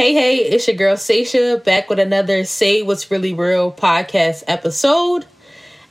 Hey, hey, it's your girl Seisha back with another Say What's Really Real podcast episode.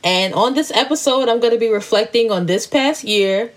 And on this episode, I'm going to be reflecting on this past year.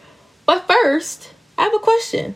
But first, I have a question.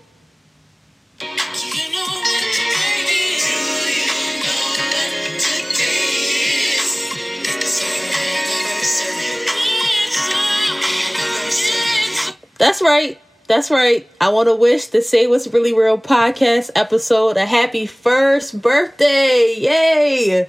That's right. That's right. I want to wish the Say What's Really Real podcast episode a happy first birthday. Yay!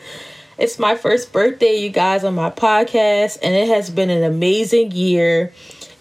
It's my first birthday, you guys, on my podcast, and it has been an amazing year.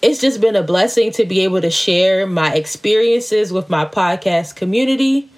It's just been a blessing to be able to share my experiences with my podcast community.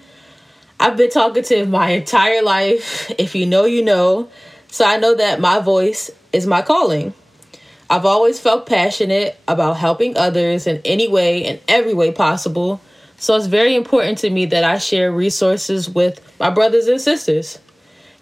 I've been talkative my entire life. If you know, you know. So I know that my voice is my calling. I've always felt passionate about helping others in any way and every way possible. So it's very important to me that I share resources with my brothers and sisters.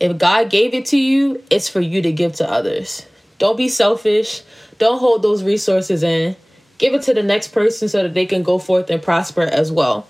If God gave it to you, it's for you to give to others. Don't be selfish. Don't hold those resources in. Give it to the next person so that they can go forth and prosper as well.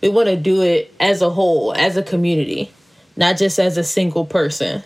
We want to do it as a whole, as a community, not just as a single person.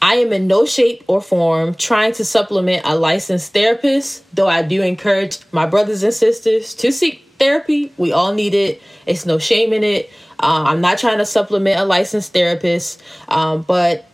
I am in no shape or form trying to supplement a licensed therapist, though I do encourage my brothers and sisters to seek therapy. We all need it, it's no shame in it. Uh, I'm not trying to supplement a licensed therapist, um, but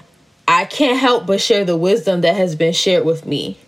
I can't help but share the wisdom that has been shared with me.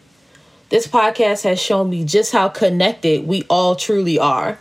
This podcast has shown me just how connected we all truly are.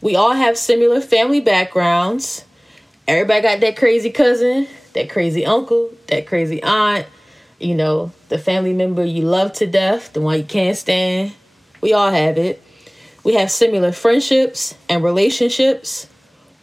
We all have similar family backgrounds. Everybody got that crazy cousin, that crazy uncle, that crazy aunt, you know, the family member you love to death, the one you can't stand. We all have it. We have similar friendships and relationships,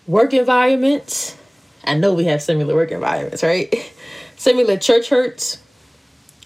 work environments. I know we have similar work environments, right? similar church hurts,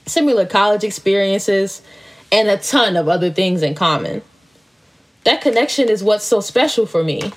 similar college experiences, and a ton of other things in common. That connection is what's so special for me.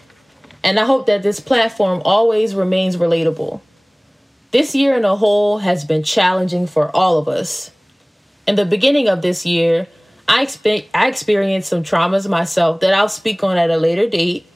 And I hope that this platform always remains relatable. This year in a whole has been challenging for all of us. In the beginning of this year, I, expe- I experienced some traumas myself that I'll speak on at a later date,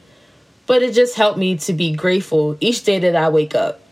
but it just helped me to be grateful each day that I wake up.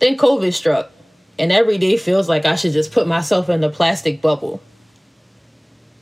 Then COVID struck, and every day feels like I should just put myself in a plastic bubble.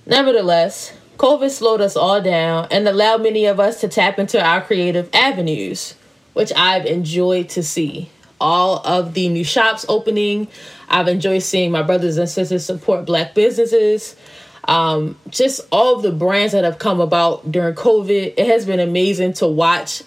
Nevertheless, COVID slowed us all down and allowed many of us to tap into our creative avenues, which I've enjoyed to see all of the new shops opening. I've enjoyed seeing my brothers and sisters support black businesses. Um, just all of the brands that have come about during COVID. It has been amazing to watch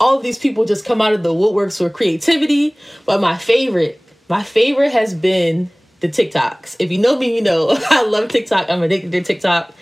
all of these people just come out of the woodworks for creativity. But my favorite, my favorite has been the TikToks. If you know me, you know I love TikTok. I'm addicted to TikTok.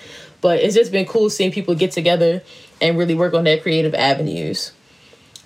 But it's just been cool seeing people get together and really work on their creative avenues.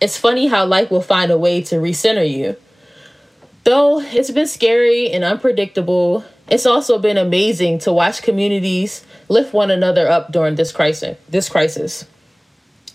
It's funny how life will find a way to recenter you. Though it's been scary and unpredictable, it's also been amazing to watch communities lift one another up during this crisis. This crisis.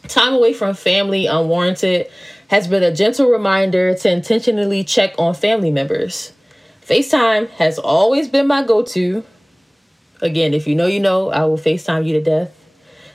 Time away from family unwarranted has been a gentle reminder to intentionally check on family members. FaceTime has always been my go-to. Again, if you know, you know, I will FaceTime you to death.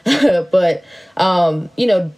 but um, you know,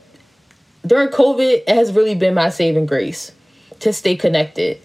during COVID, it has really been my saving grace to stay connected.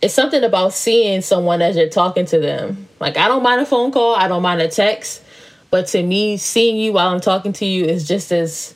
It's something about seeing someone as you're talking to them. Like, I don't mind a phone call, I don't mind a text, but to me, seeing you while I'm talking to you is just as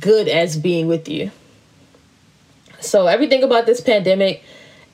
good as being with you. So, everything about this pandemic,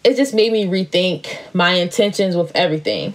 it just made me rethink my intentions with everything.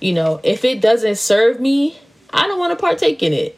You know, if it doesn't serve me, I don't want to partake in it.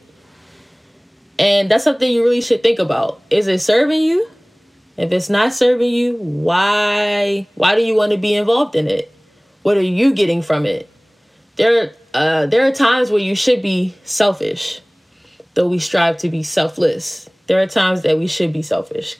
And that's something you really should think about. Is it serving you? If it's not serving you, why why do you want to be involved in it? What are you getting from it? There uh, there are times where you should be selfish, though we strive to be selfless. There are times that we should be selfish.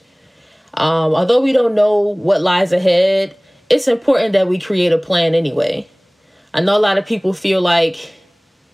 Um, although we don't know what lies ahead, it's important that we create a plan anyway. I know a lot of people feel like,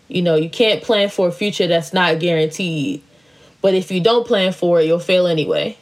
you know, you can't plan for a future that's not guaranteed. But if you don't plan for it, you'll fail anyway.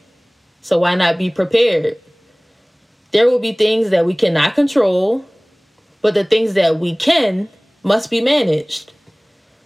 So why not be prepared? There will be things that we cannot control, but the things that we can must be managed.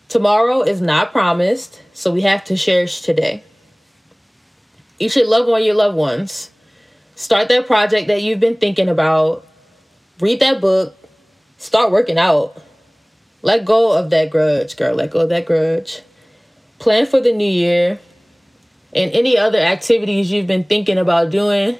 Tomorrow is not promised, so we have to cherish today. You should love on your loved ones. start that project that you've been thinking about, read that book, start working out. Let go of that grudge, girl. Let go of that grudge. Plan for the new year and any other activities you've been thinking about doing,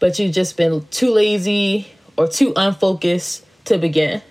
but you've just been too lazy or too unfocused to begin.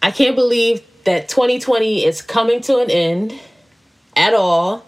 I can't believe that 2020 is coming to an end at all.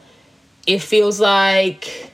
It feels like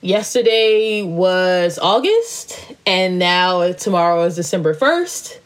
yesterday was August and now tomorrow is December 1st.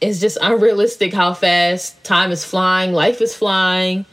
It's just unrealistic how fast time is flying, life is flying.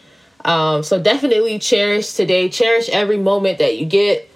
Um, so definitely cherish today, cherish every moment that you get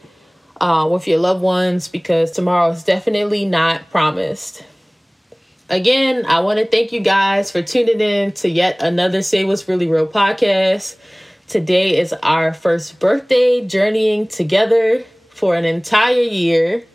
uh, with your loved ones because tomorrow is definitely not promised. Again, I want to thank you guys for tuning in to yet another Say What's Really Real podcast. Today is our first birthday journeying together for an entire year.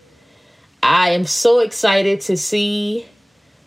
I am so excited to see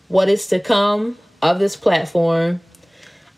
what is to come of this platform.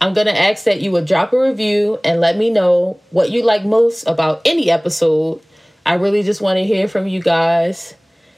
I'm going to ask that you would drop a review and let me know what you like most about any episode. I really just want to hear from you guys.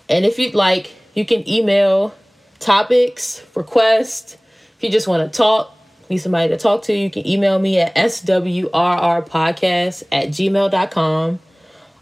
And if you'd like, you can email topics, requests. If you just want to talk, need somebody to talk to, you can email me at swrrpodcast at gmail.com.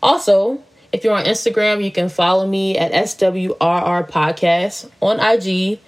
Also, if you're on Instagram, you can follow me at swrr podcast on IG.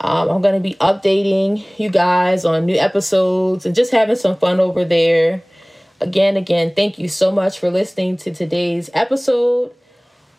Um, I'm going to be updating you guys on new episodes and just having some fun over there. Again, again, thank you so much for listening to today's episode.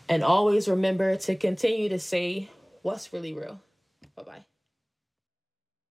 And always remember to continue to say what's really real. Bye bye.